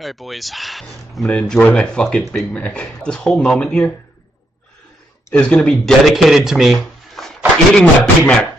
Alright, boys. I'm gonna enjoy my fucking Big Mac. This whole moment here is gonna be dedicated to me eating my Big Mac.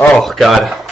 Oh god.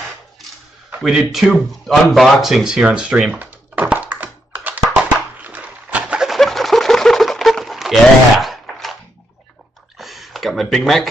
We did two unboxings here on stream. Yeah. Got my Big Mac.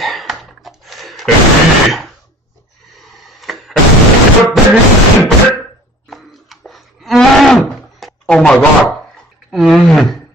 Oh my god. Mm.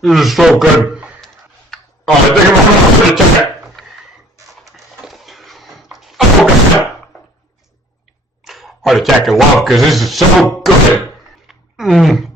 This is so good. Oh, I think I'm gonna check it. Oh god. Heart attack and love because this is so good. Mm.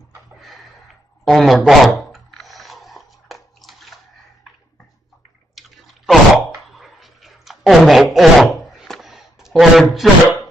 Oh my god. Oh. Oh my oh. Oh shit.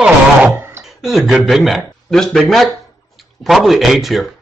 Oh. This is a good Big Mac. This Big Mac, probably A tier.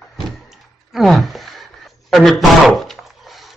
Mm. And McDonald's.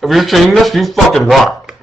If you're seeing this, you fucking rock.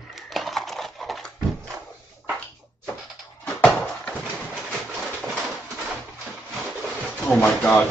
Oh my god.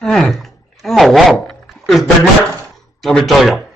Mm. Oh wow. This Big Mac, let me tell you.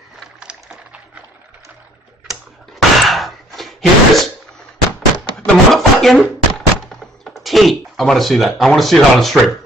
Here's the motherfucking teeth. I want to see that. I want to see it on a stream.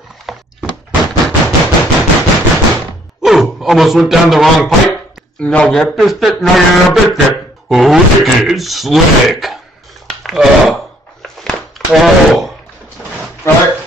Ooh, almost went down the wrong pipe. No get biscuit, no get a biscuit. Ooh, wicked slick. Uh, oh. Alright.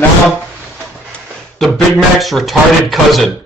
Now, the Big Mac's retarded cousin,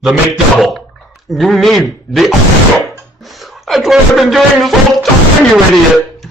the McDouble. You need the That's what I've been doing this whole time, you idiot!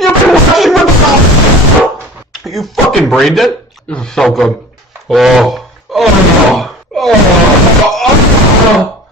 You've been watching with the You fucking brained it? This is so good. Oh. Oh. Oh. Oh.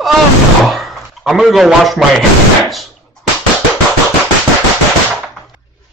oh. I'm gonna go wash my hands.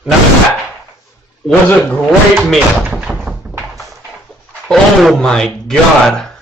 Now that was a great meal. Oh my god.